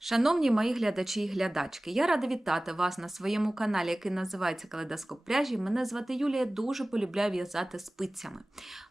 Шановні мої глядачі і глядачки, я рада вітати вас на своєму каналі, який називається Калейдоскоп пряжі. Мене звати Юлія, дуже полюбляю в'язати спицями.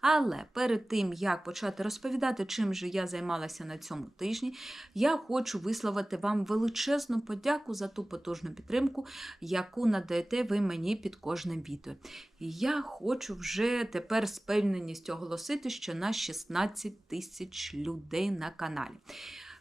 Але перед тим, як почати розповідати, чим же я займалася на цьому тижні, я хочу висловити вам величезну подяку за ту потужну підтримку, яку надаєте ви мені під кожним відео. І я хочу вже тепер з певненістю оголосити, що на 16 тисяч людей на каналі.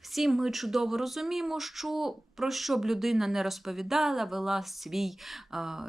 Всі ми чудово розуміємо, що про що б людина не розповідала, вела свій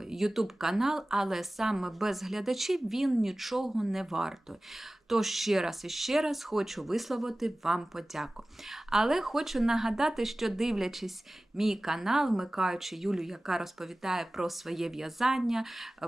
YouTube канал, але саме без глядачів він нічого не вартує. Тож ще раз і ще раз хочу висловити вам подяку. Але хочу нагадати, що дивлячись мій канал, вмикаючи Юлю, яка розповідає про своє в'язання,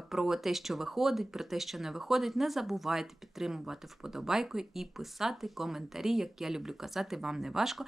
про те, що виходить, про те, що не виходить, не забувайте підтримувати вподобайку і писати коментарі, як я люблю казати, вам не важко,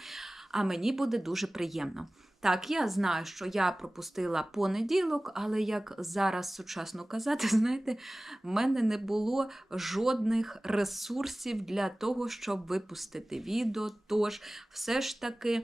а мені буде дуже приємно. Так, я знаю, що я пропустила понеділок, але як зараз сучасно казати, знаєте, в мене не було жодних ресурсів для того, щоб випустити відео. Тож, все ж таки,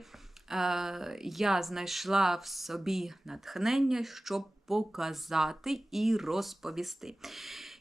е, я знайшла в собі натхнення, щоб показати і розповісти.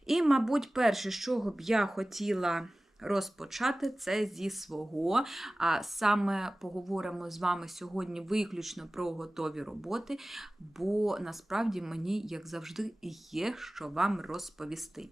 І, мабуть, перше, з чого б я хотіла розпочати це зі свого. А саме поговоримо з вами сьогодні виключно про готові роботи, бо насправді мені, як завжди, є що вам розповісти.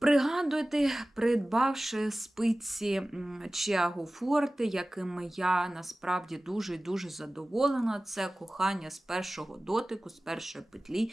Пригадуйте, придбавши спиці Чіаго Форте, якими я насправді дуже дуже задоволена. Це кохання з першого дотику, з першої петлі.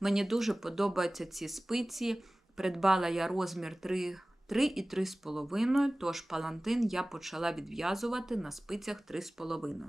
Мені дуже подобаються ці спиці. Придбала я розмір 3 3 і 3,5, тож палантин я почала відв'язувати на спицях 3,5.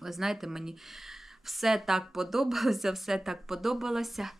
Ви знаєте, мені все так подобалося, все так подобалося.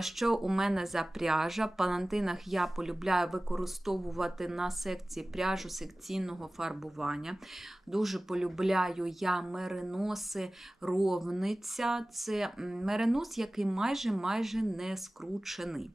Що у мене за пряжа? В палантинах я полюбляю використовувати на секції пряжу секційного фарбування. Дуже полюбляю я мериноси ровниця. Це меринос, який майже майже не скручений.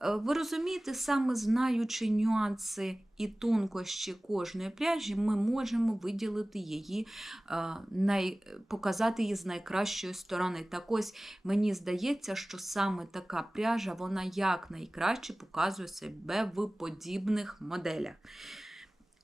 Е, ви розумієте, саме знаючи нюанси і тонкощі кожної пряжі, ми можемо виділити її, е, показати її з найкращої сторони. Так ось мені здається, що саме така пряжа вона якнайкраще показує себе в подібних моделях.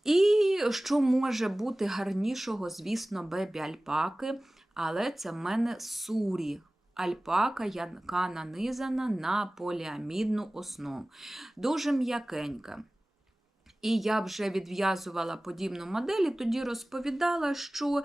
І що може бути гарнішого, звісно, бебі альпаки, але це в мене сурі альпака, яка нанизана на поліамідну основу. Дуже м'якенька. І я вже відв'язувала подібну модель, і тоді розповідала, що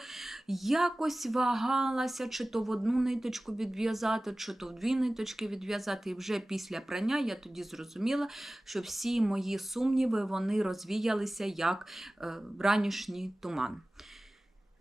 якось вагалася, чи то в одну ниточку відв'язати, чи то в дві ниточки відв'язати. І вже після прання я тоді зрозуміла, що всі мої сумніви вони розвіялися як е, ранішній туман.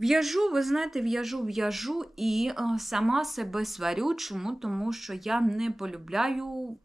В'яжу, ви знаєте, в'яжу, в'яжу і е, сама себе сварю. Чому? Тому що я не полюбляю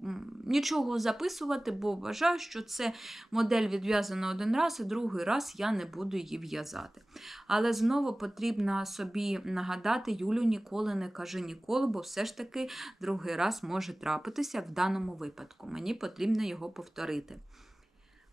нічого записувати, бо вважаю, що це модель відв'язана один раз, і другий раз я не буду її в'язати. Але знову потрібно собі нагадати, Юлю ніколи не кажи ніколи, бо все ж таки другий раз може трапитися в даному випадку. Мені потрібно його повторити.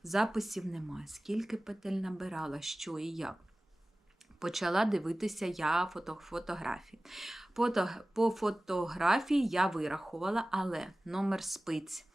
Записів немає, скільки петель набирала, що і як почала дивитися я фото, фотографії. Фото, по фотографії я вирахувала, але номер спиць.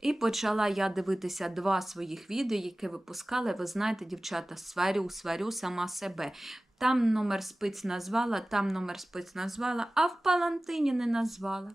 І почала я дивитися два своїх відео, які випускали. Ви знаєте, дівчата, сварю, сварю сама себе. Там номер спиць назвала, там номер спиць назвала, а в Палантині не назвала.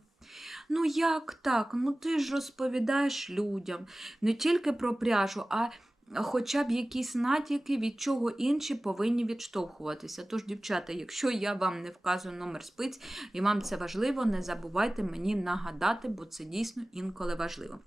Ну, як так? Ну ти ж розповідаєш людям не тільки про пряжу, а хоча б якісь натяки, від чого інші повинні відштовхуватися. Тож, дівчата, якщо я вам не вказую номер спиць і вам це важливо, не забувайте мені нагадати, бо це дійсно інколи важливо.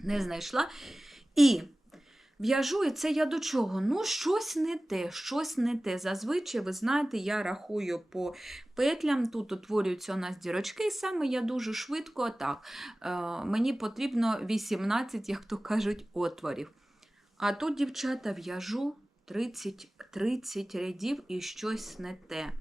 Не знайшла. І в'яжу, і це я до чого? Ну, щось не те, щось не те. Зазвичай, ви знаєте, я рахую по петлям, тут утворюються у нас дірочки, і саме я дуже швидко так. Е, мені потрібно 18, як то кажуть, отворів. А тут, дівчата, в'яжу 30 30 рядів і щось не те.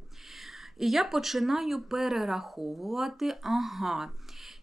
І я починаю перераховувати, ага,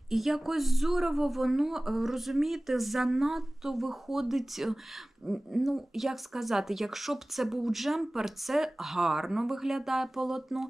І якось зорово воно, е, розумієте, занадто виходить, е, ну, як сказати, якщо б це був джемпер, це гарно виглядає полотно.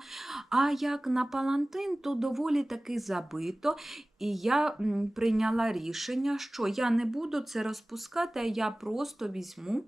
А як на палантин, то доволі таки забито. І я прийняла рішення, що я не буду це розпускати, а я просто візьму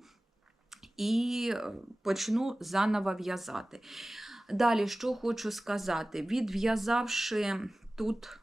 і е, почну заново в'язати. Далі, що хочу сказати, відв'язавши тут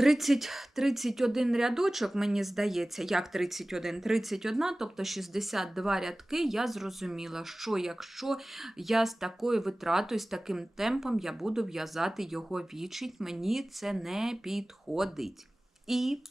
30, 31 рядочок, мені здається, як 31, 31, тобто 62 рядки, я зрозуміла, що якщо я з такою витратою, з таким темпом, я буду в'язати його вічить, мені це не підходить. І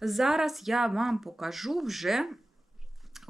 зараз я вам покажу вже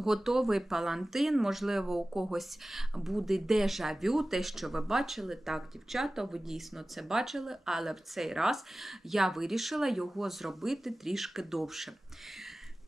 готовий палантин, можливо, у когось буде дежавю, те, що ви бачили. Так, дівчата, ви дійсно це бачили, але в цей раз я вирішила його зробити трішки довше.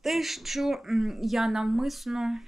Те, що я навмисно.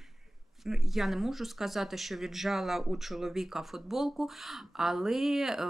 ну, Я не можу сказати, що віджала у чоловіка футболку, але е,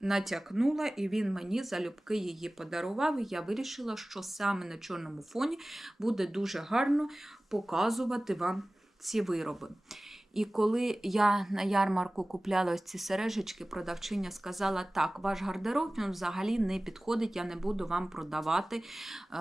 натякнула, і він мені залюбки її подарував. І я вирішила, що саме на чорному фоні буде дуже гарно показувати вам ці вироби. І коли я на ярмарку купляла ось ці сережечки, продавчиня сказала, так, ваш гардероб він взагалі не підходить, я не буду вам продавати е,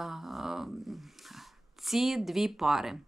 ці дві пари.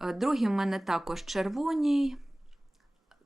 Е, Другі в мене також червоні,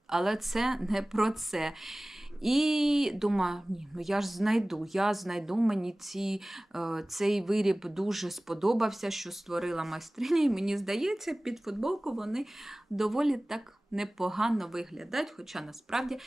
але це не про це. І думаю, ні, ну я ж знайду, я знайду мені ці, е, цей виріб дуже сподобався, що створила майстриня, і мені здається, під футболку вони доволі так непогано виглядають, хоча насправді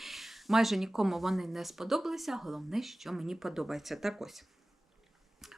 майже нікому вони не сподобалися. Головне, що мені подобається. Так ось.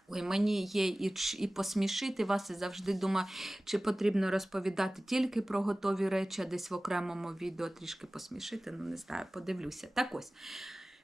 Ой, мені є і, і посмішити вас, і завжди думаю, чи потрібно розповідати тільки про готові речі, а десь в окремому відео трішки посмішити, ну не знаю, подивлюся. Так ось.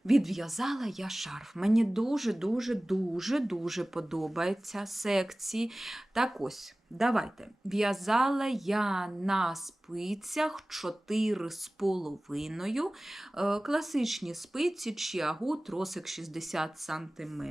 Відв'язала я шарф. Мені дуже-дуже, дуже, дуже подобаються секції. Так ось, давайте. В'язала я на спицях 4,5. Е, Класичні спиці, чиагу, тросик 60 см.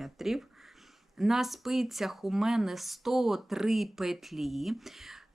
На спицях у мене 103 петлі.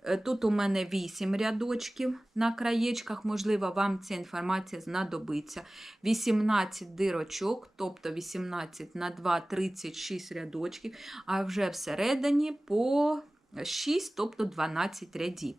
Е, Тут у мене 8 рядочків на краєчках, можливо, вам ця інформація знадобиться. 18 дирочок, тобто 18 на 2, 36 рядочків, а вже всередині по 6, тобто 12 рядів.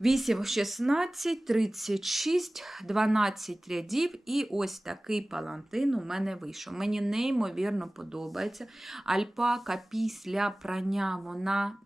8, 16, 36, 12 рядів, і ось такий палантин у мене вийшов. Мені неймовірно подобається. Альпака після прання вона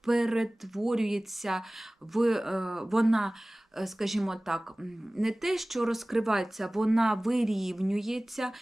перетворюється в е, вона, е, скажімо так, не те, що розкривається, вона вирівнюється,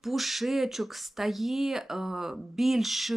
пушечок стає е, більш.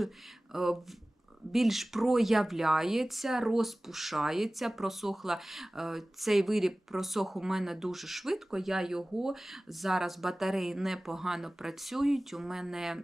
Більш проявляється, розпушається. Просохла е, цей виріб просох у мене дуже швидко. Я його зараз батареї непогано працюють. У мене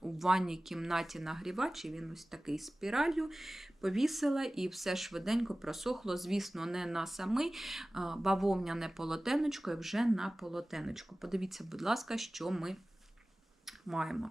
у ванній кімнаті нагрівач, і він ось такий спіралью. Повісила і все швиденько просохло. Звісно, не на самий е, бавовняне полотенечко, і вже на полотенечко. Подивіться, будь ласка, що ми маємо.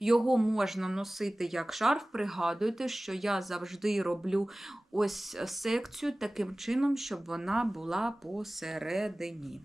Його можна носити як шарф. Пригадуйте, що я завжди роблю ось секцію таким чином, щоб вона була посередині.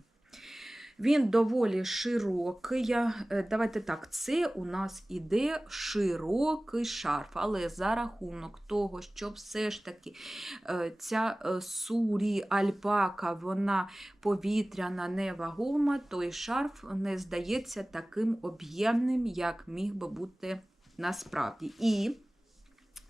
Він доволі широкий. Е, Давайте так, це у нас іде широкий шарф, але за рахунок того, що все ж таки е, ця е, сурі альпака, вона повітряна, невагома, той шарф не здається таким об'ємним, як міг би бути насправді. І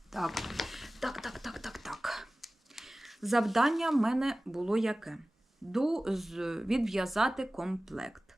так, так, так, так, так, так. Завдання в мене було яке? До, з, відв'язати комплект.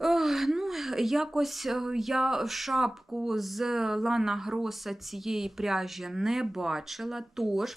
Ну, якось е, я шапку з Лана Гроса цієї пряжі не бачила. Тож,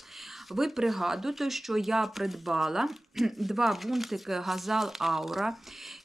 ви пригадуєте, що я придбала два бунтики Газал Аура.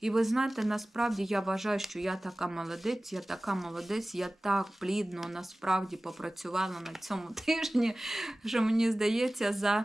І ви знаєте, насправді я вважаю, що я така молодець, я така молодець, я так плідно насправді попрацювала на цьому тижні, що мені здається, за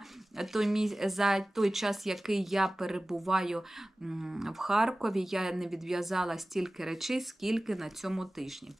той, міс... за той час, який я перебуваю в Харкові, я не відв'язала стільки речей, скільки на цьому тижні.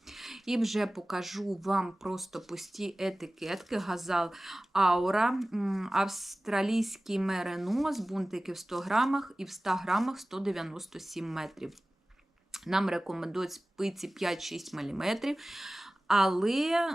І вже покажу вам просто пусті етикетки Газал Аура, австралійський меренос, бунтики в 100 грамах і в 100 грамах 197 метрів. Нам рекомендують спиці 5-6 мм. Але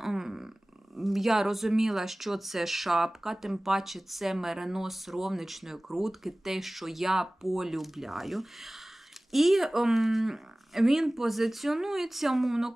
я розуміла, що це шапка, тим паче це меренос ровничної крутки, те, що я полюбляю. І ем, він позиціонується, умовно,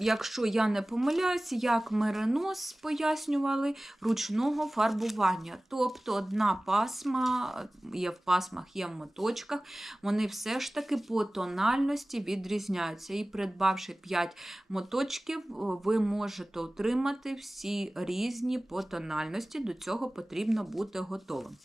якщо я не помиляюсь, як меренос пояснювали ручного фарбування. Тобто одна пасма, є в пасмах, є в моточках, вони все ж таки по тональності відрізняються. І придбавши 5 моточків, ви можете отримати всі різні по тональності. До цього потрібно бути готовим.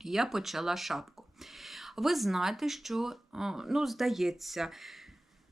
Я почала шапку. Ви знаєте, що, ну, здається,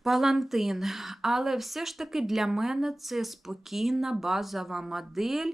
палантин, але все ж таки для мене це спокійна базова модель.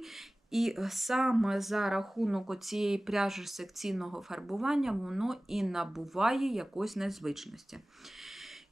І саме за рахунок цієї пряжі секційного фарбування воно і набуває якоїсь незвичності.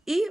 І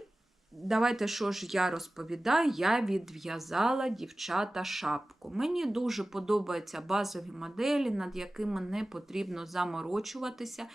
Давайте, що ж я розповідаю, я відв'язала дівчата шапку. Мені дуже подобаються базові моделі, над якими не потрібно заморочуватися.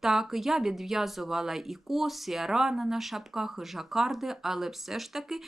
Так, я відв'язувала і кос, і арана на шапках, і жакарди, але все ж таки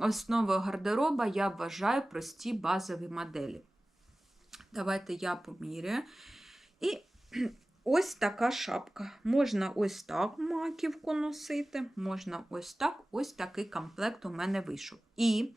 основою гардероба я вважаю прості базові моделі. Давайте я поміряю. І Ось така шапка. Можна ось так маківку носити, можна ось так, ось такий комплект у мене вийшов. І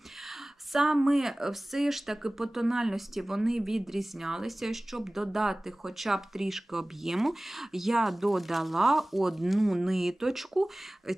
саме все ж таки по тональності вони відрізнялися. Щоб додати хоча б трішки об'єму, я додала одну ниточку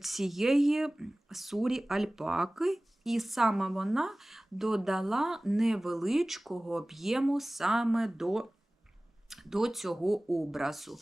цієї сурі альпаки. І саме вона додала невеличкого об'єму саме до до цього образу.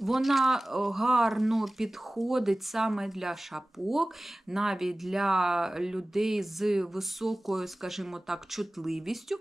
Вона е, гарно підходить саме для шапок, навіть для людей з високою, скажімо так, чутливістю,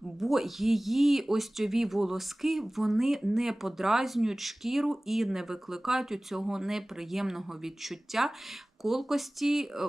бо її ось цьові волоски вони не подразнюють шкіру і не викликають у цього неприємного відчуття колкості, е,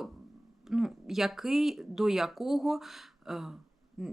ну, який, до якого.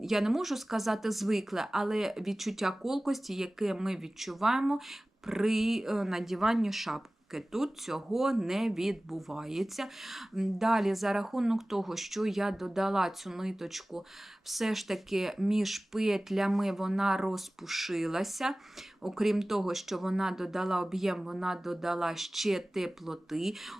Я не можу сказати звикле, але відчуття колкості, яке ми відчуваємо при е, надіванні шапки. Тут цього не відбувається. Далі, за рахунок того, що я додала цю ниточку, все ж таки між петлями вона розпушилася. Окрім того, що вона додала об'єм, вона додала ще теплоти.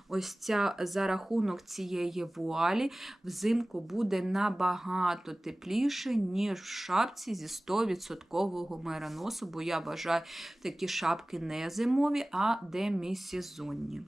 Ось ця за рахунок цієї вуалі взимку буде набагато тепліше, ніж в шапці зі 100% мериносу, бо я вважаю такі шапки не зимові, а демісезонні.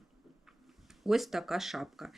Ось така шапка.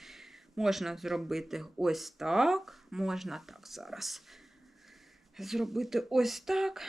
Можна зробити ось так, можна так зараз зробити ось так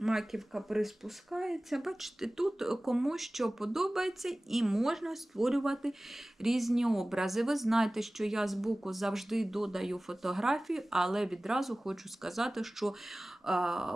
маківка приспускається. Бачите, тут кому що подобається, і можна створювати різні образи. Ви знаєте, що я збоку завжди додаю фотографії, але відразу хочу сказати, що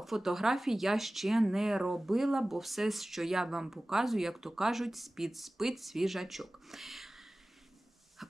фотографії я ще не робила, бо все, що я вам показую, як то кажуть, з-під спит свіжачок.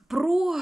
Про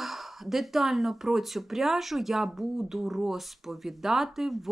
детально про цю пряжу я буду розповідати в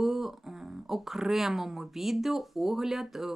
окремому відео огляд е,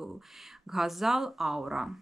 Газал Аура.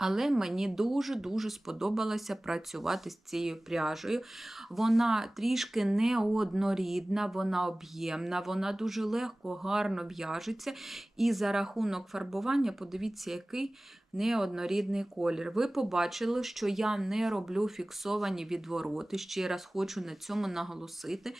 Але мені дуже-дуже сподобалося працювати з цією пряжею. Вона трішки неоднорідна, вона об'ємна, вона дуже легко, гарно в'яжеться. І за рахунок фарбування, подивіться, який неоднорідний колір. Ви побачили, що я не роблю фіксовані відвороти. Ще раз хочу на цьому наголосити,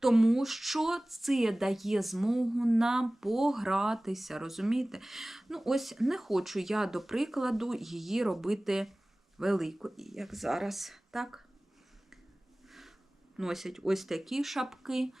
тому що це дає змогу нам погратися. розумієте? Ну, ось не хочу я, до прикладу, її робити велику, як зараз. Так, носять ось такі шапки,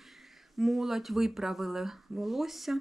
молодь, виправили волосся.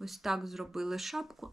Ось так зробили шапку.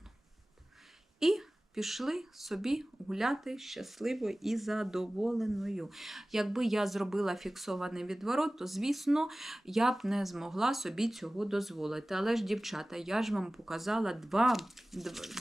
І пішли собі гуляти щасливо і задоволеною. Якби я зробила фіксований відворот, то, звісно, я б не змогла собі цього дозволити. Але ж, дівчата, я ж вам показала два,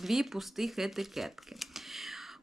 дві пустих етикетки.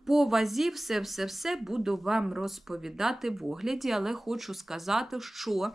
По вазі все-все-все буду вам розповідати в огляді, але хочу сказати, що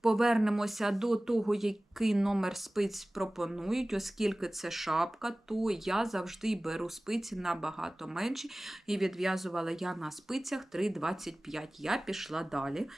повернемося до того, який номер спиць пропонують, оскільки це шапка, то я завжди беру спиці набагато менші, і відв'язувала я на спицях 3,25. Я пішла далі.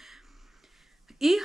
І,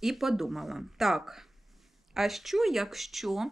і подумала, так, а що, якщо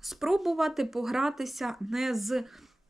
спробувати погратися не з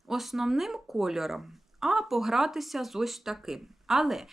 основним кольором, а погратися з ось таким. Але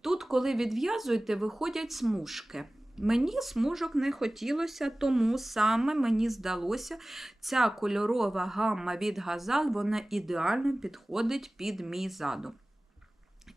тут, коли відв'язуєте, виходять смужки. Мені смужок не хотілося, тому саме мені здалося, ця кольорова гамма від газал вона ідеально підходить під мій задум.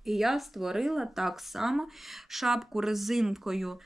І я створила так само шапку резинкою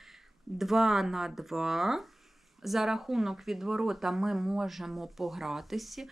2 на 2 За рахунок відворота ми можемо погратися.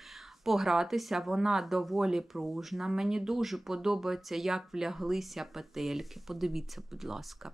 Погратися, вона доволі пружна. Мені дуже подобається, як вляглися петельки. Подивіться, будь ласка.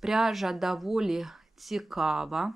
Пряжа доволі цікава.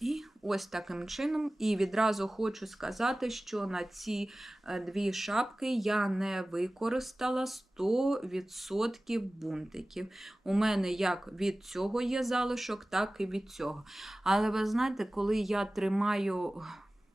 І ось таким чином. І відразу хочу сказати, що на ці е, дві шапки я не використала 100% бунтиків. У мене як від цього є залишок, так і від цього. Але ви знаєте, коли я тримаю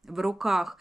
в руках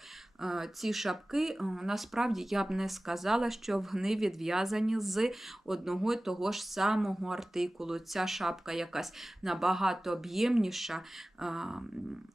ці шапки, е, насправді я б не сказала, що вони відв'язані з одного і того ж самого артикулу. Ця шапка якась набагато об'ємніша, е,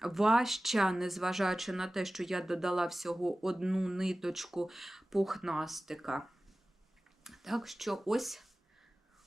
важча, незважаючи на те, що я додала всього одну ниточку пухнастика. Так що ось,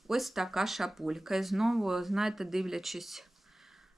ось така шапулька. І знову, знаєте, дивлячись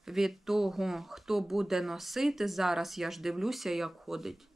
від того, хто буде носити. Зараз я ж дивлюся, як ходить.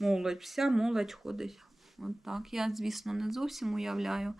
Молодь, вся молодь ходить. От так. Я, звісно, не зовсім уявляю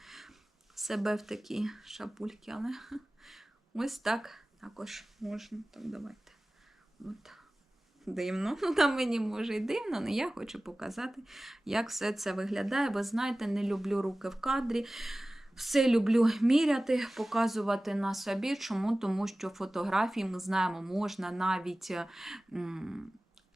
себе в такій шапульці, але ось так також можна. Так, давайте. От. Дивно. Ну, там мені може і дивно, але я хочу показати, як все це виглядає. Ви знаєте, не люблю руки в кадрі. Все люблю міряти, показувати на собі. Чому? Тому що фотографії, ми знаємо, можна навіть,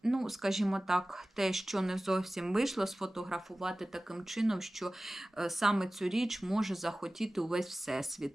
ну, скажімо так, те, що не зовсім вийшло, сфотографувати таким чином, що е, саме цю річ може захотіти увесь всесвіт.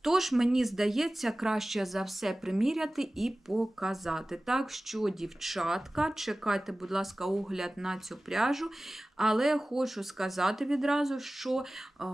Тож, мені здається, краще за все приміряти і показати. Так що, дівчатка, чекайте, будь ласка, огляд на цю пряжу. Але хочу сказати відразу, що е,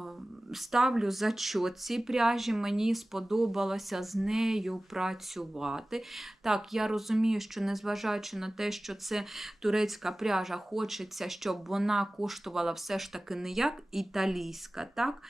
ставлю зачот цій пряжі. Мені сподобалося з нею працювати. Так, я розумію, що незважаючи на те, що це турецька пряжа, хочеться, щоб вона коштувала все ж таки не як італійська. так?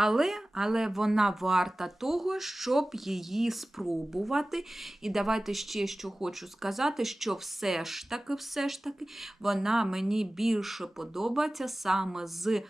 Але, але вона варта того, щоб її спробувати. І давайте ще що хочу сказати, що все ж таки, все ж таки, вона мені більше подобається саме з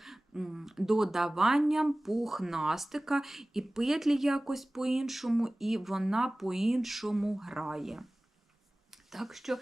додаванням пухнастика, і петлі якось по-іншому, і вона по-іншому грає. Так що.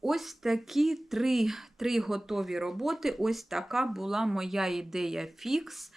Ось такі три, три готові роботи. Ось така була моя ідея фікс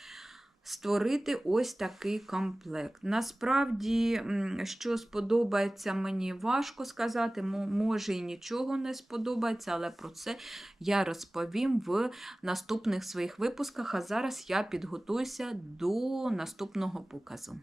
створити ось такий комплект. Насправді, що сподобається, мені важко сказати, може і нічого не сподобається, але про це я розповім в наступних своїх випусках. А зараз я підготуюся до наступного показу.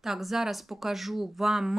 Так, зараз покажу вам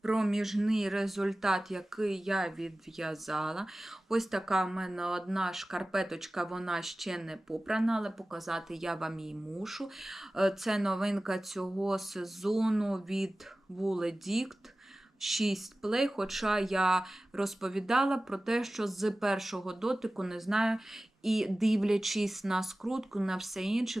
проміжний результат, який я відв'язала. Ось така в мене одна шкарпеточка, вона ще не попрана, але показати я вам її мушу. Е, Це новинка цього сезону від Вуледікт. 6 плей, хоча я розповідала про те, що з першого дотику не знаю, і дивлячись на скрутку, на все інше,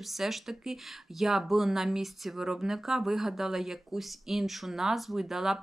все ж таки я б на місці виробника вигадала якусь іншу назву і дала б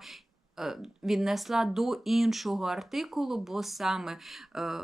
віднесла до іншого артикулу, бо саме е,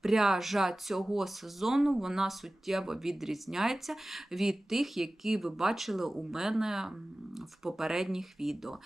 пряжа цього сезону вона суттєво відрізняється від тих, які ви бачили у мене в попередніх відео.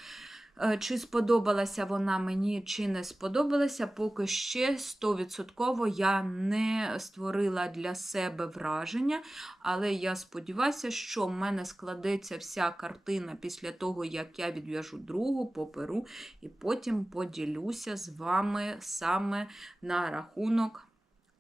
Е, Чи сподобалася вона мені, чи не сподобалася, поки ще 100% я не створила для себе враження, але я сподіваюся, що в мене складеться вся картина після того, як я відв'яжу другу, поперу, і потім поділюся з вами саме на рахунок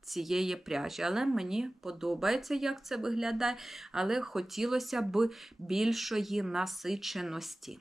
цієї пряжі. Але мені подобається, як це виглядає, але хотілося б більшої насиченості.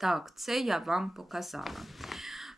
Так, це я вам показала.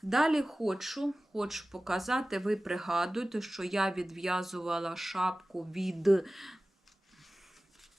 Далі хочу, хочу показати, ви пригадуєте, що я відв'язувала шапку від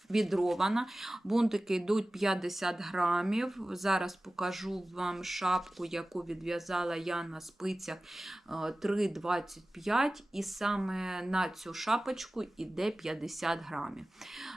відрована. Бунтики йдуть 50 грамів. Зараз покажу вам шапку, яку відв'язала я на спицях е, 3,25. І саме на цю шапочку йде 50 грамів.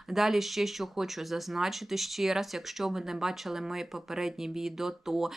Далі ще що хочу зазначити ще раз, якщо ви не бачили моє попереднє відео, то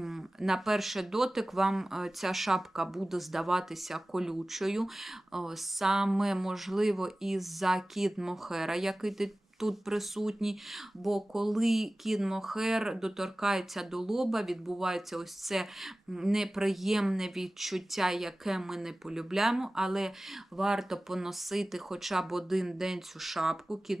на перший дотик вам е, ця шапка буде здаватися колючою. Е, Саме, можливо, із-за кіт мохера, який тут присутній, бо коли кіт мохер доторкається до лоба, відбувається ось це неприємне відчуття, яке ми не полюбляємо, але варто поносити хоча б один день цю шапку. Кіт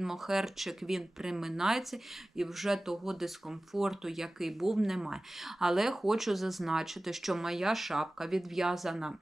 мохерчик він приминається і вже того дискомфорту, який був, немає. Але хочу зазначити, що моя шапка відв'язана,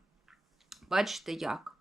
бачите як?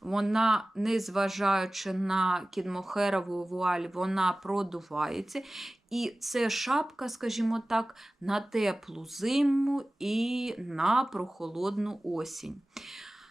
Вона, незважаючи на кідмохерову вуаль, вона продувається. І це шапка, скажімо так, на теплу зиму і на прохолодну осінь.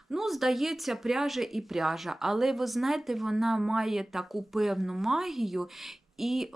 Ну, здається, пряжа і пряжа, але ви знаєте, вона має таку певну магію, і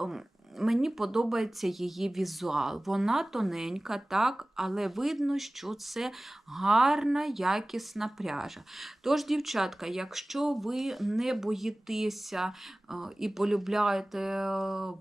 мені подобається її візуал. Вона тоненька, так, але видно, що це гарна, якісна пряжа. Тож, дівчатка, якщо ви не боїтеся е, і полюбляєте е,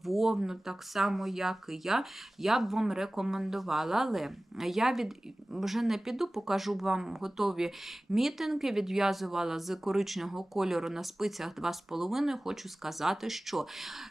вовну, так само, як і я, я б вам рекомендувала. Але я від... вже не піду, покажу вам готові мітинги, відв'язувала з коричневого кольору на спицях 2,5. Хочу сказати, що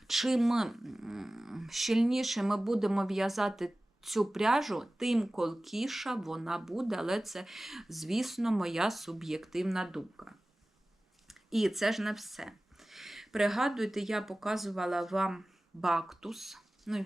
чим щільніше ми будемо в'язати цю пряжу, тим колкіша вона буде, але це, звісно, моя суб'єктивна думка. І це ж не все. Пригадуйте, я показувала вам бактус. Ну,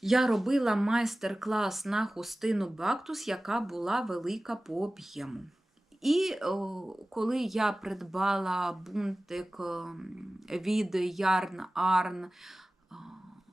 я робила майстер-клас на хустину бактус, яка була велика по об'єму. І коли я придбала бунтик від Ярн Арн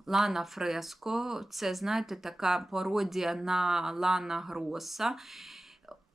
Лана Фреско, це, знаєте, така пародія на Лана Гроса.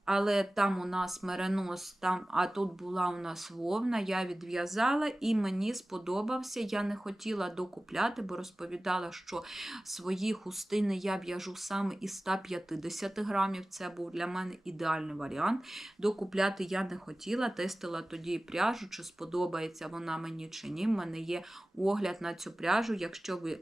Але там у нас меренос, там, а тут була у нас вовна, я відв'язала і мені сподобався. Я не хотіла докупляти, бо розповідала, що свої хустини я в'яжу саме із 150 грамів. Це був для мене ідеальний варіант. Докупляти я не хотіла, тестила тоді пряжу, чи сподобається вона мені чи ні. У мене є огляд на цю пряжу. Якщо ви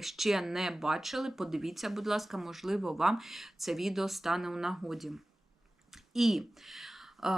ще не бачили, подивіться, будь ласка, можливо, вам це відео стане у нагоді. І е,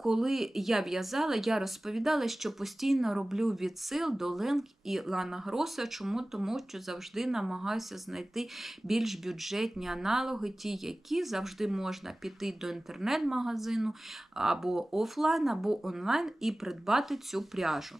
коли я в'язала, я розповідала, що постійно роблю відсил до Ленг і Лана Гроса. Чому? Тому що завжди намагаюся знайти більш бюджетні аналоги, ті, які завжди можна піти до інтернет-магазину або офлайн, або онлайн і придбати цю пряжу.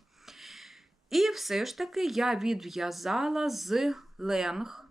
І все ж таки я відв'язала з Ленг.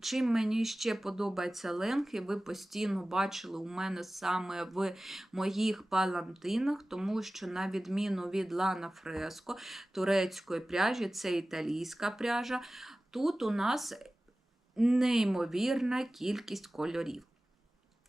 Чим мені ще подобається ленки, ви постійно бачили у мене саме в моїх палантинах, тому що, на відміну від Лана Фреско, турецької пряжі, це італійська пряжа, тут у нас неймовірна кількість кольорів.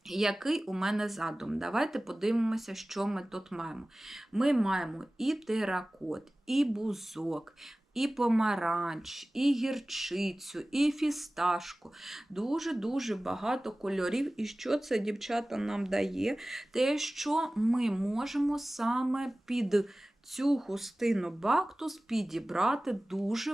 Який у мене задум? Давайте подивимося, що ми тут маємо. Ми маємо і теракот, і бузок, і помаранч, і гірчицю, і фісташку. Дуже-дуже багато кольорів. І що це, дівчата, нам дає? Те, що ми можемо саме під цю хустину бактус підібрати дуже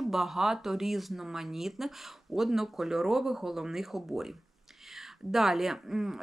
багато різноманітних однокольорових головних оборів. Далі,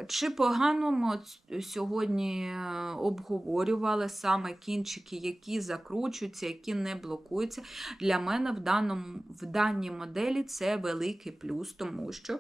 чи погано ми сьогодні е, обговорювали саме кінчики, які закручуються, які не блокуються. Для мене в, даному, в даній моделі це великий плюс, тому що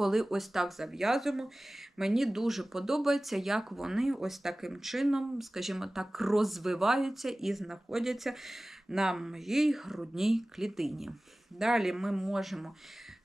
коли ось так зав'язуємо, мені дуже подобається, як вони ось таким чином, скажімо так, розвиваються і знаходяться на моїй грудній клітині. Далі ми можемо,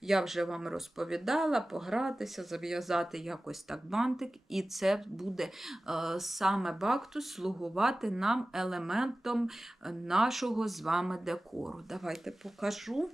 я вже вам розповідала, погратися, зав'язати якось так бантик, і це буде е, саме бактус слугувати нам елементом е, нашого з вами декору. Давайте покажу.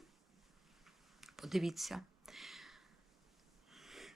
Подивіться.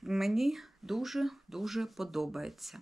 Мені дуже-дуже подобається.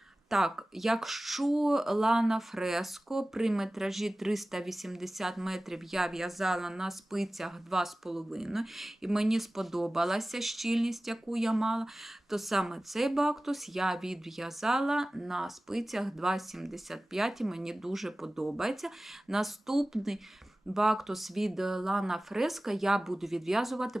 Так, якщо лана фреско при метражі 380 метрів я в'язала на спицях 2,5, і мені сподобалася щільність, яку я мала, то саме цей бактус я відв'язала на спицях 2,75 і мені дуже подобається. Наступний бактус від Лана Фреска я буду відв'язувати,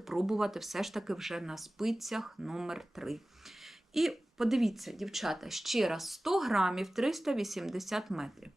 пробувати все ж таки вже на спицях номер 3 І подивіться, дівчата, ще раз 100 грамів 380 метрів.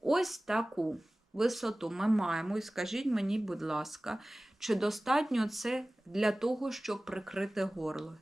Ось таку висоту ми маємо. І скажіть мені, будь ласка, чи достатньо це для того, щоб прикрити горло?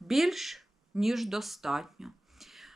Більш, ніж достатньо.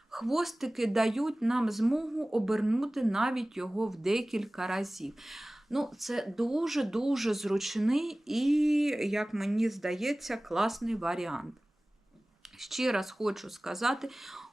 Хвостики дають нам змогу обернути навіть його в декілька разів. Ну, Це дуже-дуже зручний і, як мені здається, класний варіант. Ще раз хочу сказати: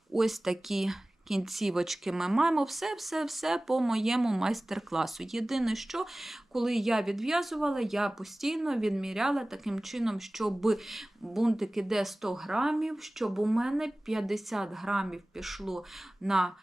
ось такі кінцівочки ми маємо все-все-все по моєму майстер-класу. Єдине, що, коли я відв'язувала, я постійно відміряла таким чином, щоб бунтик іде 100 грамів, щоб у мене 50 грамів пішло на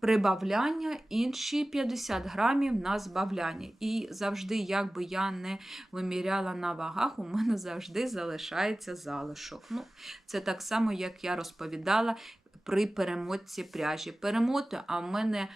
прибавляння, інші 50 грамів на збавляння. І завжди, як би я не виміряла на вагах, у мене завжди залишається залишок. Ну, Це так само, як я розповідала при перемотці пряжі. Перемоту, а в мене.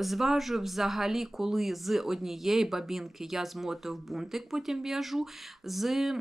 Зважу взагалі, коли з однієї бабінки я змотую в бунтик, потім в'яжу, з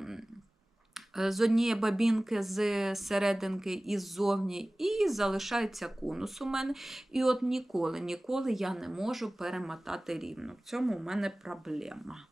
з однієї бабінки з серединки і ззовні, і залишається конус у мене. І от ніколи, ніколи я не можу перемотати рівно. В цьому у мене проблема.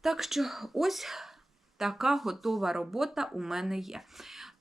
Так що, ось така готова робота у мене є.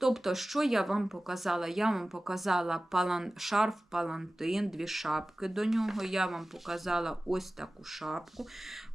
Тобто, що я вам показала? Я вам показала палан... шарф палантин, дві шапки до нього. Я вам показала ось таку шапку,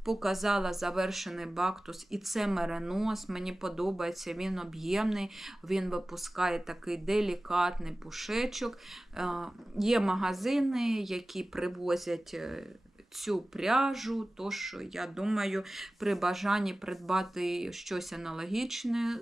показала завершений бактус, і це меренос. Мені подобається, він об'ємний, він випускає такий делікатний пушечок. Е, є магазини, які привозять. Е, цю пряжу, тож, я думаю, при бажанні придбати щось аналогічне,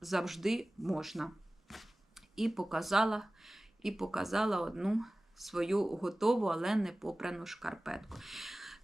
завжди можна. І показала, і показала одну свою готову, але не попрану шкарпетку.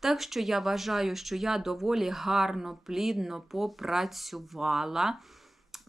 Так що я вважаю, що я доволі гарно, плідно попрацювала.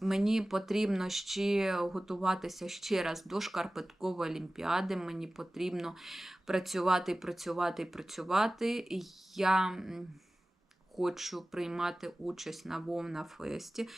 Мені потрібно ще готуватися ще раз до шкарпеткової олімпіади. Мені потрібно працювати, працювати, працювати. Я хочу приймати участь на Вовна Фесті.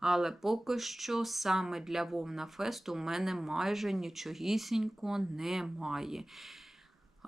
Але поки що саме для Вовна Фесту у мене майже нічогісінько немає.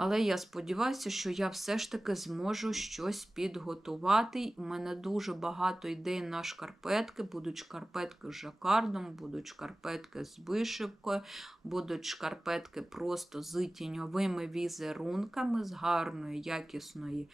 Але я сподіваюся, що я все ж таки зможу щось підготувати. У мене дуже багато ідей на шкарпетки. Будуть шкарпетки з жакардом, будуть шкарпетки з вишивкою, будуть шкарпетки просто з тіньовими візерунками, з гарної, якісної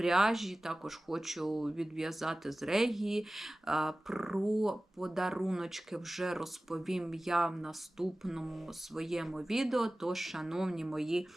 пряжі, також хочу відв'язати з регії. Про подаруночки вже розповім я в наступному своєму відео. Тож, шановні мої.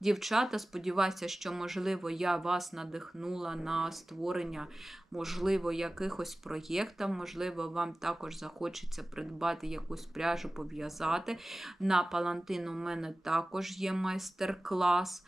Дівчата, сподіваюся, що, можливо, я вас надихнула на створення, можливо, якихось проєктів, можливо, вам також захочеться придбати якусь пряжу, пов'язати. На палантин у мене також є майстер-клас.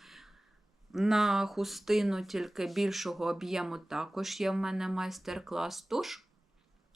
На хустину тільки більшого об'єму також є в мене майстер-клас. Тож,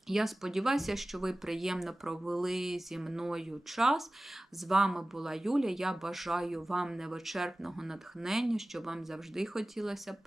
Я сподіваюся, що ви приємно провели зі мною час. З вами була Юля. Я бажаю вам невичерпного натхнення, щоб вам завжди хотілося б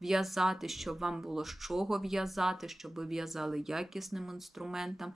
в'язати, щоб вам було з чого в'язати, щоб ви в'язали якісним інструментом.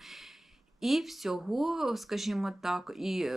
І всього, скажімо так, і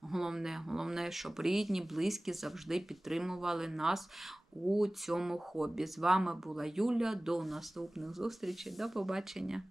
головне, головне, щоб рідні, близькі завжди підтримували нас у цьому хобі. З вами була Юля. До наступних зустрічей. До побачення!